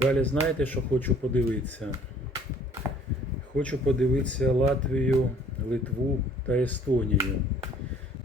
Далі знаєте, що хочу подивитися? Хочу подивитися Латвію, Литву та Естонію.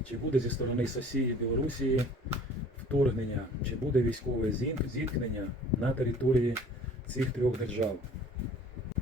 Чи буде зі сторони Сосії Білорусі вторгнення, чи буде військове зіткнення на території цих трьох держав?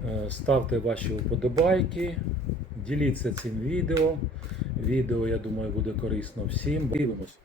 Е, Ставте ваші вподобайки, діліться цим відео. Відео, я думаю, буде корисно всім. Дивимось.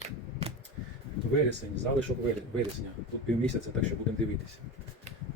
Вересень, залишок вересня. Тут півмісяця, так що будемо дивитися.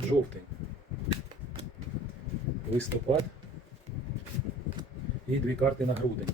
Жовтень. Листопад. І дві карти на грудень.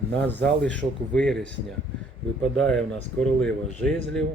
На залишок вересня випадає у нас королева жезлів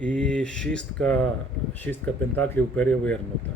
і шістка, шістка пентаклів перевернута.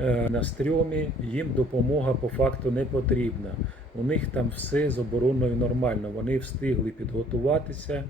Е, На стрьомі їм допомога по факту не потрібна. У них там все з обороною нормально. Вони встигли підготуватися.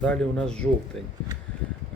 Далі у нас жовтень.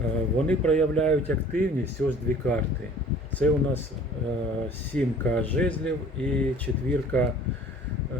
Е, Вони проявляють активність, ось дві карти. Це у нас е, сімка жезлів і четвірка,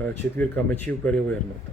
е, четвірка мечів перевернута.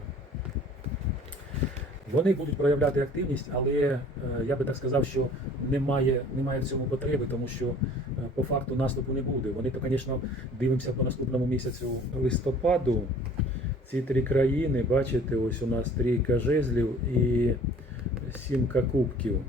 Вони будуть проявляти активність, але я би так сказав, що немає, немає в цьому потреби, тому що по факту наступу не буде. Вони то, звісно, дивимося по наступному місяцю листопаду. Ці три країни, бачите, ось у нас трійка жезлів і сімка кубків.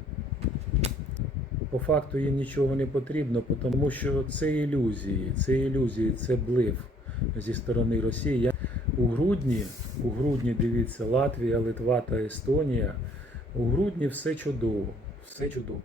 По факту їм нічого не потрібно, тому що це ілюзії, це ілюзії, це блеф зі сторони Росії. У грудні, у грудні, дивіться, Латвія, Литва та Естонія. У грудні все чудово, все чудово.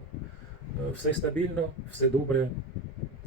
Е, Все стабільно, все добре.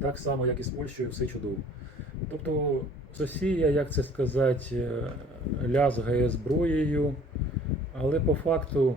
Так само, як і з Польщею, все чудово. Тобто Росія, як це сказати, е, лязгає зброєю, але по факту,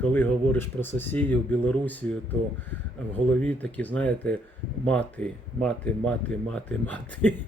коли говориш про Росію, Білорусію, то в голові такі, знаєте, мати, мати, мати, мати, мати.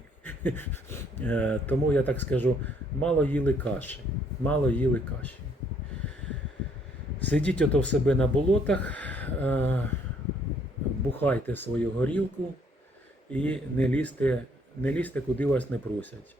Е, Тому я так скажу, мало їли каші. Мало їли каші. Сидіть ото в себе на болотах, е, бухайте свою горілку і не лізьте, не лізьте, куди вас не просять.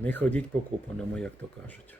Не ходіть по копаному, як то кажуть.